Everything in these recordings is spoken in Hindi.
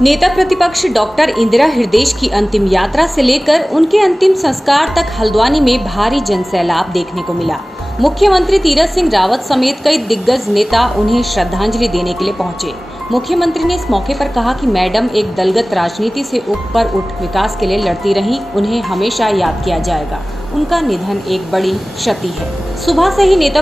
नेता प्रतिपक्ष डॉक्टर इंदिरा हृदयेश की अंतिम यात्रा से लेकर उनके अंतिम संस्कार तक हल्द्वानी में भारी जनसैलाब देखने को मिला। मुख्यमंत्री तीरथ सिंह रावत समेत कई दिग्गज नेता उन्हें श्रद्धांजलि देने के लिए पहुँचे। मुख्यमंत्री ने इस मौके पर कहा कि मैडम एक दलगत राजनीति से ऊपर उठ विकास के लिए लड़ती रहीं, उन्हें हमेशा याद किया जाएगा। उनका निधन एक बड़ी क्षति है। सुबह से ही नेता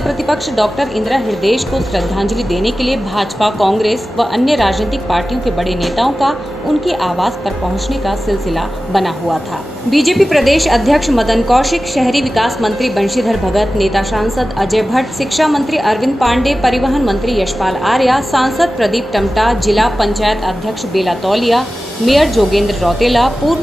प्रतिपक्ष डॉक्टर इंदिरा हृदयेश को श्रद्धांजलि देने के लिए भाजपा, कांग्रेस व अन्य राजनीतिक पार्टियों के बड़े नेताओं का उनके आवास पर पहुँचने का सिलसिला बना हुआ था। बीजेपी प्रदेश अध्यक्ष मदन कौशिक, शहरी विकास मंत्री बंशीधर भगत, नेता सांसद अजय भट्ट, शिक्षा मंत्री अरविंद पांडे, परिवहन मंत्री यशपाल आर्या, सांसद प्रदीप टमटा, जिला पंचायत अध्यक्ष बेला तौलिया, मेयर जोगेंद्र रौतेला, पूर्व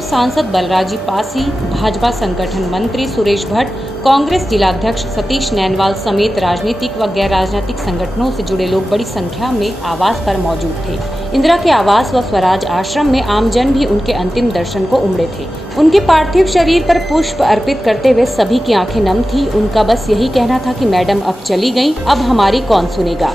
सांसद बलराजी पासी, भाजपा संगठन मंत्री सुरेश भट्ट कांग्रेस जिलाध्यक्ष सतीश नैनवाल समेत राजनीतिक व गैर राजनीतिक संगठनों से जुड़े लोग बड़ी संख्या में आवास पर मौजूद थे। इंदिरा के आवास व स्वराज आश्रम में आमजन भी उनके अंतिम दर्शन को उमड़े थे। उनके पार्थिव शरीर पर पुष्प अर्पित करते हुए सभी की आँखें नम थी। उनका बस यही कहना था कि मैडम अब चली गईं, अब हमारी कौन सुनेगा?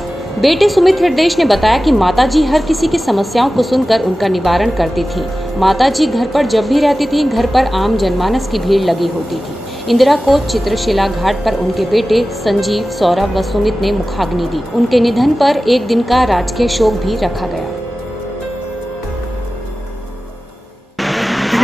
बेटे सुमित हृदयेश ने बताया कि माताजी हर किसी की समस्याओं को सुनकर उनका निवारण करती थी। माताजी घर पर जब भी रहती थी, घर पर आम जनमानस की भीड़ लगी होती थी। इंदिरा को चित्रशिला घाट पर उनके बेटे संजीव, सौरभ व सुमित ने मुखाग्नि दी। उनके निधन पर एक दिन का राजकीय शोक भी रखा गया।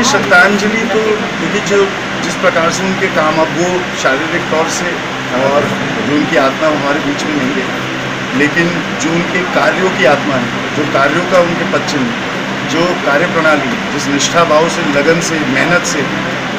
श्रद्धांजलि तो देखिए, जो जिस प्रकार से उनके काम, अब वो शारीरिक तौर से और जो उनकी आत्मा हमारे बीच में नहीं है। लेकिन जो उनके कार्यों की आत्मा है, जो कार्यों का उनके पश्चिम जो कार्य प्रणाली जिस निष्ठा भाव से, लगन से, मेहनत से,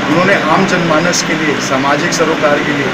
उन्होंने आम जनमानस के लिए, सामाजिक सरोकार के लिए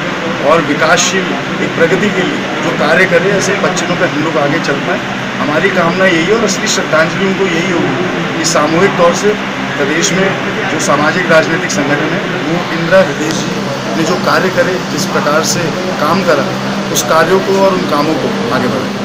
और विकासशील एक प्रगति के लिए जो कार्य करे, ऐसे बच्चों पर हम लोग आगे चल पाए। हमारी कामना यही है और असली श्रद्धांजलि उनको यही होगी कि सामूहिक तौर से प्रदेश में जो सामाजिक राजनीतिक संगठन है, वो इंदिरा हृदय जी ने जो कार्य करे जिस प्रकार से काम करा उस कार्यों को और उन कामों को आगे बढ़ाए।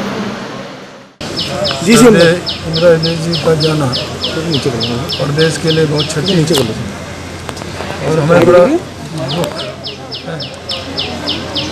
जी जी इंदिरा हृदय जी का जाना। नीचे करो प्रदेश के लिए बहुत क्षति। नीचे करो और हमें बड़ा दुख है।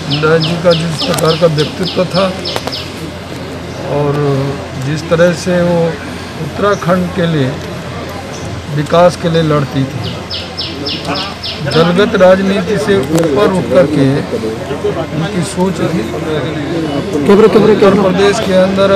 इंदिरा जी का जिस प्रकार का व्यक्तित्व था और जिस तरह से वो उत्तराखंड के लिए विकास के लिए लड़ती थी दलगत राजनीति से ऊपर उठ कर के उनकी सोच थी। कैमरे कैमरे उत्तर प्रदेश के अंदर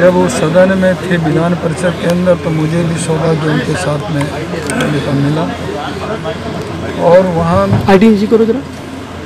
जब वो सदन में थे विधान परिषद के अंदर तो मुझे भी सौभाग्य उनके साथ में मिला। और वहाँ आई करो जरा।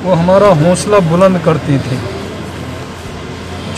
वो हमारा हौसला बुलंद करती थी।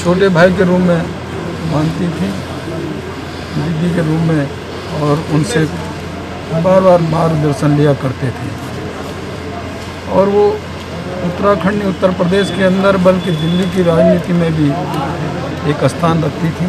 छोटे भाई के रूम में मानती थी दीदी के रूम में और उनसे बार बार मार्गदर्शन लिया करते थे। और वो उत्तराखंड उत्तर प्रदेश के अंदर बल्कि दिल्ली की राजनीति में भी एक स्थान रखती थी।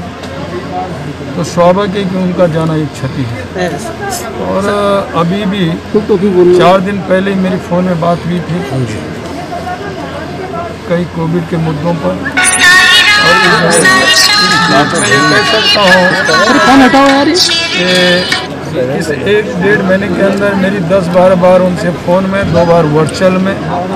तो स्वाभाविक है कि उनका जाना एक क्षति है। और अभी भी चार दिन पहले ही मेरी फ़ोन में बात हुई थी। कई कोविड के मुद्दों पर। और मैं कह सकता हूँ इस एक डेढ़ महीने के अंदर मेरी दस बारह बार उनसे फ़ोन में दो बार वर्चुअल में।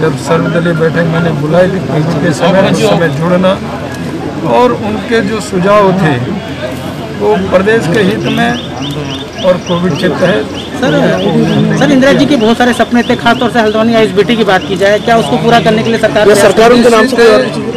जब सर्वदलीय बैठक मैंने बुलाई थी कोविड के समय उस समय जुड़ना। और उनके जो सुझाव थे वो प्रदेश के हित में और कोविड के तहत सर सर इंदिरा जी के बहुत सारे सपने थे खासतौर से हल्द्वानी आइस बेटी की बात की जाए। क्या उसको पूरा करने के लिए सरकार सरकार उनके नाम से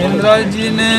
इंदिरा जी ने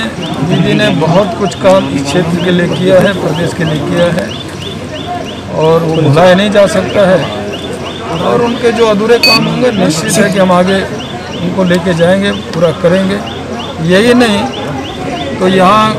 दीदी ने बहुत कुछ काम इस क्षेत्र के लिए किया है प्रदेश के लिए किया है। और वो भुलाया नहीं जा सकता है। और उनके जो अधूरे काम होंगे निश्चित है कि हम आगे उनको लेके जाएँगे पूरा करेंगे। यही नहीं तो यहाँ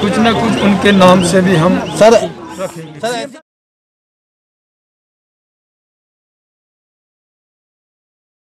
कुछ ना कुछ उनके नाम से भी हम सर रखेंगे। सर